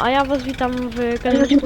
A ja was witam w kolejnym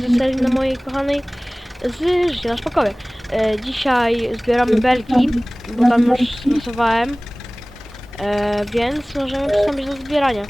z serii na mojej kochanej z Życia na Spokoju. E, dzisiaj zbieramy belki, bo tam już stosowałem. E, więc możemy przystąpić do zbierania.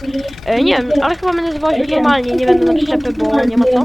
E, nie wiem, ale chyba będę zwołać normalnie, nie będę na przyczepy, bo nie ma co.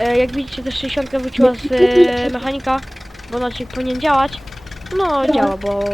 E, jak widzicie też 60 wróciła z e, mechanika, bo ona ci powinien działać. No działa, bo...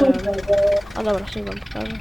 Ten, a dobra, sobie wam pokażę.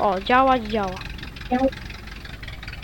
O, działać działa.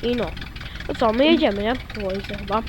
I no. No co, my jedziemy, nie? Wojce chyba.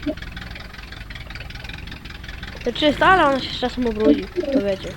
To czysta, ale ona się z czasem ubrudzi. To wiecie.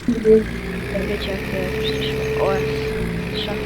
Wiecie jak to przecież. O, jest. Szaf.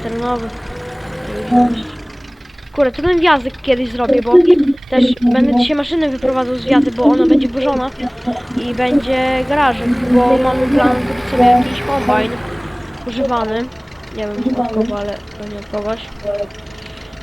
Sternowy. Kurde, to ten wjazd kiedyś zrobię, bo też będę dzisiaj maszyny wyprowadzał z wiazy, bo ona będzie burzona i będzie garażem, bo mamy plan kupić sobie jakiś kombajn używany. Nie wiem od kogo, ale pewnie od kogoś.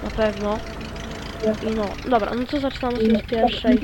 Na pewno. I no, dobra, no to zaczynamy sobie z pierwszej,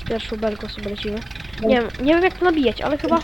z pierwszą belką sobie lecimy. Nie wiem, nie wiem jak to nabijać, ale chyba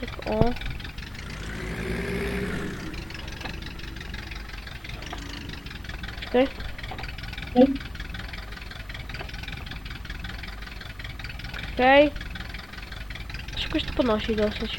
tak o. Czekaj. Okej. Szybko się to podnosi dosyć.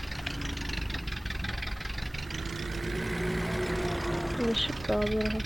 Nie szybko, trochę.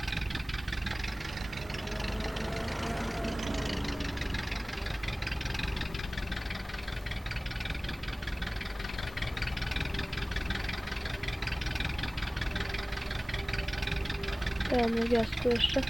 Mam gwiazdku jeszcze.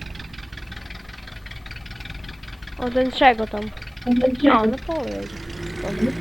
O, ten czego tam? No jedzie. Dobra.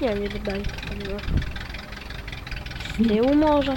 Nie nie. Z tyłu może?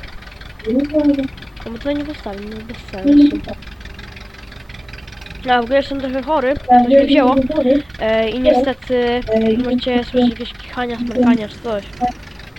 A bo tutaj nie postawił, no bez sensu. A w ogóle jestem trochę chory, coś mnie wzięło. E, I niestety możecie słyszeć jakieś kichania, smarkania czy coś.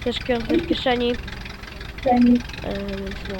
Też kierunek w kieszeni. E, więc no.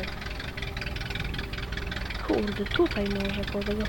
Kurde, tutaj może po tego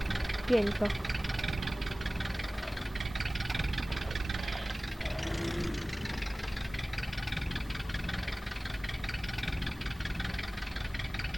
pieńka.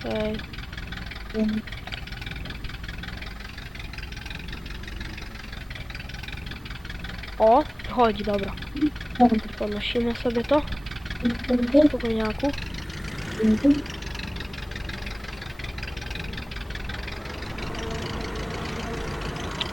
Okej. O, chodzi, dobra. Ponosimy sobie to. Spokojniaku.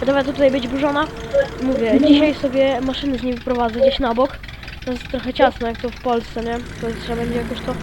Dobra, to tutaj będzie burzona. Mówię, dzisiaj sobie maszyny z niej wyprowadzę gdzieś na bok. To jest trochę ciasno, jak to w Polsce, nie? To trzeba będzie jakoś to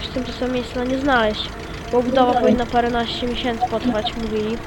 w tymczasowym miejscu na nie znaleźć. Bo budowa powinna paręnaście miesięcy potrwać, mówili.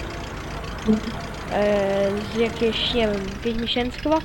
Eee, z jakieś, nie wiem, 5 miesięcy chyba?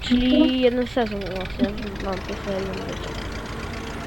Czyli jeden sezon właśnie, mam to serio mówić.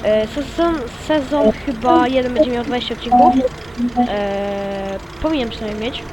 Eee, sezon, sezon chyba jeden będzie miał 20 odcinków. Eee, powinien przynajmniej mieć.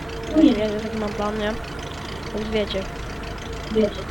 Ja taki mam plan, nie? Więc wiecie. Wiecie.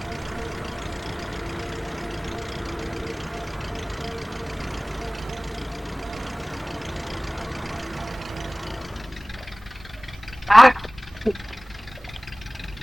Tak.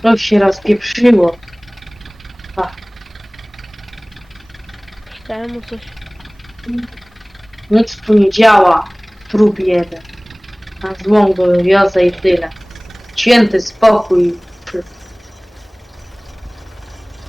To się rozpieprzyło. Przeczytałem mu coś. Nic tu nie działa. Trup jeden. Na złą go wiozę i tyle. Święty spokój.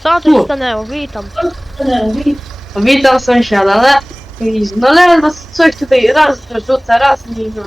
Co tu się stanęło? Witam. Witam sąsiada, ale... No ale no coś tutaj raz rzuca, raz nie no.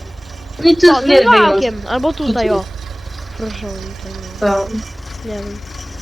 Nic O, już nie tym wiem. walkiem. Albo tutaj, o. Proszę, To, nie wiem.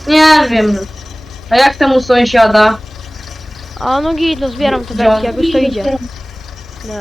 nie wiem. A jak temu sąsiada? A no git, no zbieram te belki, jakoś to idzie. Nie.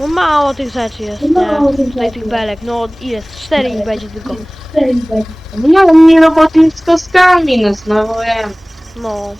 No mało tych rzeczy jest, nie? Tutaj tych belek, no ile? Z Cztery ich będzie tylko. Nie, nie roboty z kostkami, no znowu wiem. No.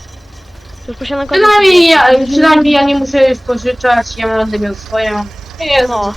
To już posiadam Przynajmniej ja, przynajmniej ja nie muszę już pożyczać, ja będę miał swoją. Jest. No,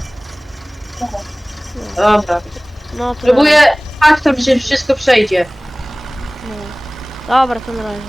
Dobra. No to Próbuję aktor, że wszystko przejdzie. No. Dobra, to na razie.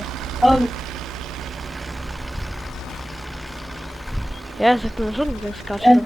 Jezu, jak ten żółt tak skacze.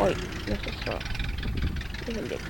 Oj, jak to strzela. Nie wiem, bieg.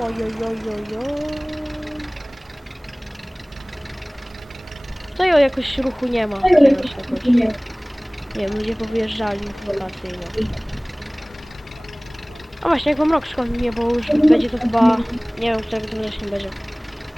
Oj, oj, oj, oj, oj. Tutaj o jakoś ruchu nie ma. Jakoś, jakoś. Nie wiem, ludzie powyjeżdżali na wakacje i no. A właśnie, jak wam rok szkolny nie, bo już będzie to chyba... Nie wiem, którego to września będzie.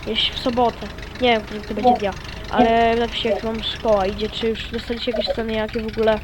Gdzieś w sobotę. Nie wiem, który to będzie dnia. Ale napiszcie, jak wam szkoła idzie, czy już dostaliście jakieś ceny, jakie w ogóle.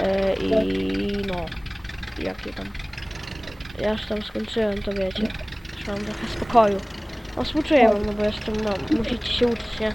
e, I no... Jakie tam. Ja już tam skończyłem, to wiecie. Już mam trochę spokoju. No współczuję wam, no bo jestem, no, musicie się uczyć, nie?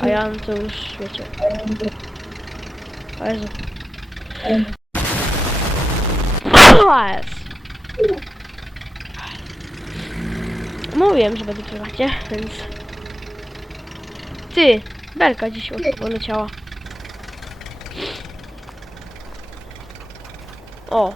A ja no to już, wiecie. O Jezu. Jest. Mówiłem, że będzie prywacie, więc... Ty! Belka dziś odleciała. O!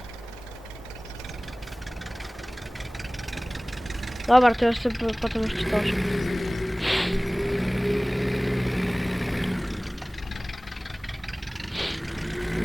Dobra, to po- potem już przytoczę.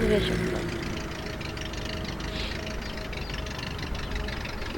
Wiecie.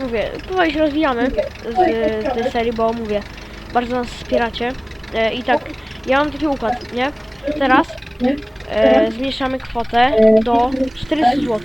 Mówię, powoli się rozwijamy z, tej serii, bo mówię, bardzo nas wspieracie. E, I tak, ja mam taki układ, nie? Teraz e, zmniejszamy kwotę do 400 zł.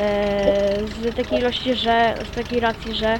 E, z takiej ilości, że, z takiej racji, że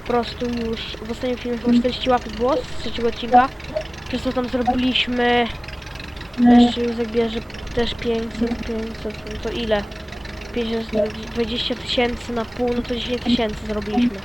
po prostu już w ostatnim filmie chyba 40 łapek było z trzeciego odcinka. Przez to tam zrobiliśmy, jeszcze Józek bierze też 500, 500, no to ile? 50, 20 tysięcy na pół, no to 10 tysięcy zrobiliśmy.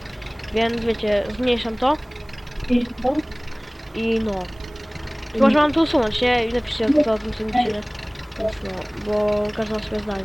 Więc wiecie, zmniejszam to i no. Chyba, że mam to usunąć, nie? I napiszcie co o tym sądzicie, nie? Więc no, bo każdy ma swoje zdanie.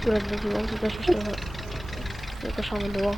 Które to też już trochę zakoszone było.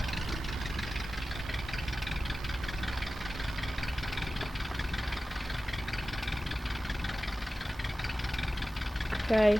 Okej.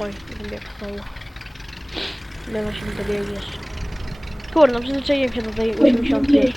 Oj, ten bieg znowu. Lewa się mi dobiegniesz. Kurno, przyzwyczaiłem się do tej 80 już.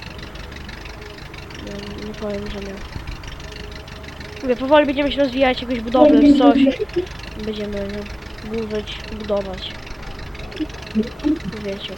Nie, powiem, że nie. Mówię, powoli będziemy się rozwijać, jakąś budowlę czy coś. Będziemy no, burzyć, budować. Wiecie.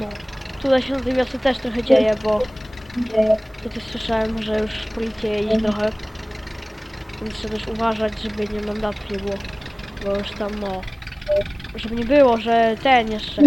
No. Tutaj się na tej wiosce też trochę dzieje, bo tutaj słyszałem, że już policja jeździ trochę. Więc trzeba też uważać, żeby nie mandatów nie było. Bo już tam no. Żeby nie było, że ten jeszcze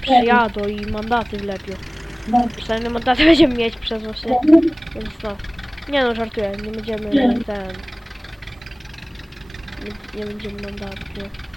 przyjadą i mandaty wlepią. Przynajmniej mandaty będziemy mieć przez właśnie. Więc no. Nie no, żartuję, nie będziemy ten. Nie, nie będziemy mandatów, nie.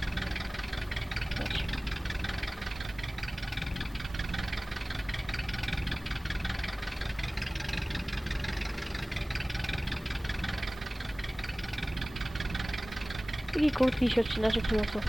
Taki krótki się odcinaczek nie ma co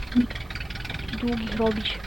długich robić.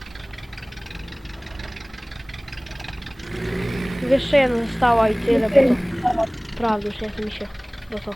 Jeszcze jedna została i tyle, bo to prawda już chce mi się, bo to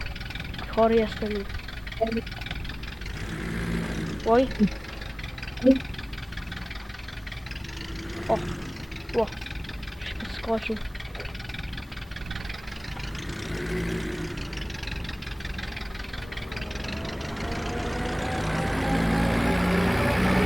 chory jestem. Oj. O, o, się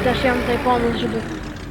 Też ja mam tutaj pomóc, żeby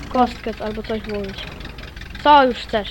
kostkę albo coś włożyć. Co już chcesz?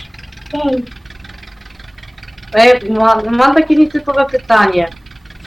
Ej, ma, mam takie nietypowe pytanie.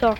Co?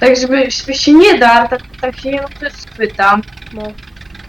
Tak, żeby, żeby się nie dar, tak, tak się jedno też spytam. No.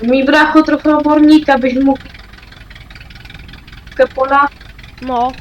Mi brakło trochę obornika, byś mógł... pola. No.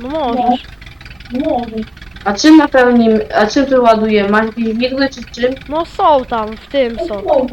No możesz. A czym napełnimy, a czym tu ładuję? Masz jakieś widły czy czym? No są tam, w tym są.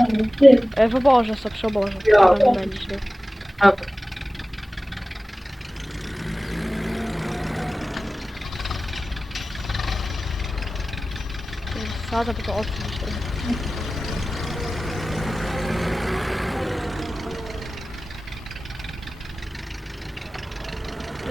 E, w oborze są, przy oborze. Ja. Tam. Sada, bo to trochę.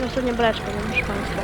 No sobie nie breczkę, no proszę Państwa.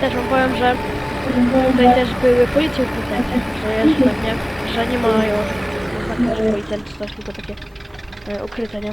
Też wam powiem, że tutaj też były policje ukryte, że jest pewnie, że nie mają że policjant czy coś, tylko takie e, ukryte, nie?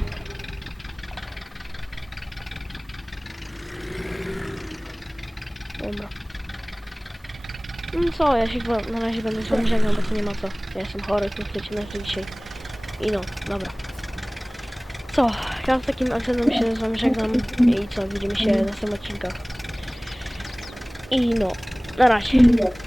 Dobra. No co, ja się na razie będę z wami żegnał, bo to nie ma co. Ja jestem chory, tu chcecie na dzisiaj. I no, dobra. Co, ja z takim akcentem się z wami żegnam i co, widzimy się w następnych odcinkach. I no, na razie.